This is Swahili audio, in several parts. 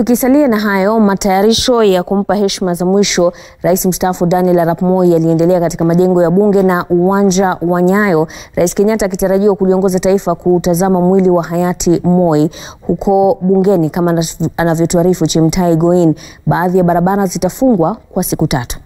Tukisalia na hayo, matayarisho ya kumpa heshima za mwisho rais mstaafu Daniel Arap Moi yaliendelea katika majengo ya bunge na uwanja wa Nyayo, Rais Kenyatta akitarajiwa kuliongoza taifa kutazama mwili wa hayati Moi huko bungeni. Kama anavyotuarifu Chimtai Goin, baadhi ya barabara zitafungwa kwa siku tatu.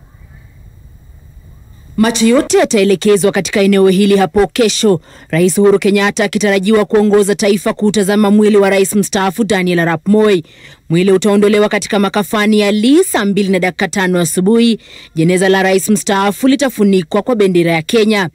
Macho yote yataelekezwa katika eneo hili hapo kesho, Rais Uhuru Kenyatta akitarajiwa kuongoza taifa kuutazama mwili wa rais mstaafu Daniel Arap Moi. Mwili utaondolewa katika makafani ya Lee saa mbili na dakika tano asubuhi. Jeneza la rais mstaafu litafunikwa kwa bendera ya Kenya.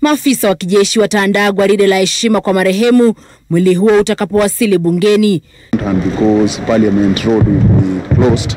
Maafisa wa kijeshi wataandaa gwaride la heshima kwa marehemu mwili huo utakapowasili bungeni. And because Parliament Road will be closed,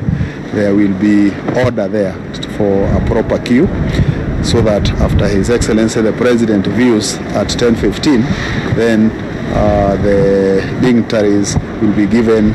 there will be order there for a proper queue so that after His Excellency the President views at 10.15, then uh, the dignitaries will be given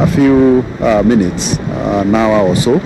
a few uh, minutes, uh, an hour or so,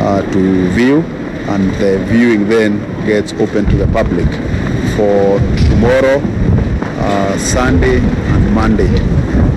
uh, to view and the viewing then gets open to the public for tomorrow, uh, Sunday and Monday,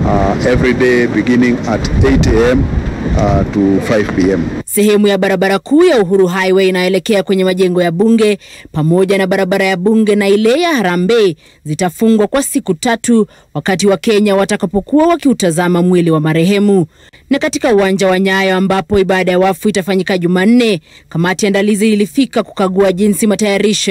uh, every day beginning at 8 a.m. Uh, to 5 p.m. Sehemu ya barabara kuu ya Uhuru Highway inayoelekea kwenye majengo ya bunge pamoja na barabara ya bunge na ile ya Harambee zitafungwa kwa siku tatu wakati wa Kenya watakapokuwa wakiutazama mwili wa marehemu. Na katika uwanja wa Nyayo ambapo ibada ya wafu itafanyika Jumanne, kamati andalizi ilifika kukagua jinsi matayarisho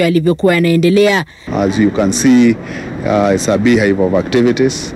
yalivyokuwa yanaendelea. As you can see, uh, it's a beehive of activities.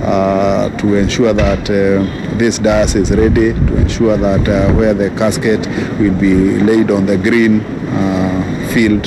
Uh, to ensure that uh, this dais is ready, to ensure that uh, where the casket will be laid on the green uh, field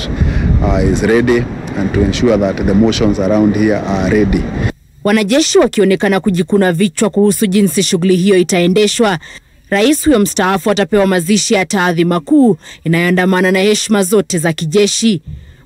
uh, is ready and to ensure that the motions around here are ready. Wanajeshi wakionekana kujikuna vichwa kuhusu jinsi shughuli hiyo itaendeshwa. Rais huyo mstaafu atapewa mazishi ya taadhima kuu inayoandamana na heshima zote za kijeshi.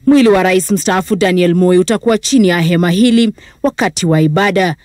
Mwili wa rais mstaafu Daniel Moi utakuwa chini ya hema hili wakati wa ibada.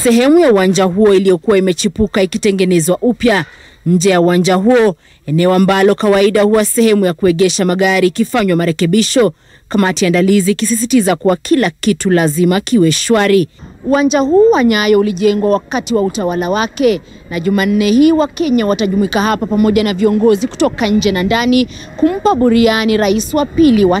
Sehemu ya uwanja huo iliyokuwa imechipuka ikitengenezwa upya. Nje ya uwanja huo, eneo ambalo kawaida huwa sehemu ya kuegesha magari ikifanywa marekebisho, kamati andalizi ikisisitiza kuwa kila kitu lazima kiwe shwari. Uwanja huu wa Nyayo ulijengwa wakati wa utawala wake, na Jumanne hii Wakenya watajumuika hapa pamoja na viongozi kutoka nje na ndani kumpa buriani rais wa pili wa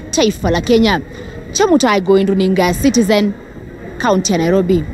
taifa la Kenya. Chemutai Goindu, runinga ya Citizen, kaunti ya Nairobi.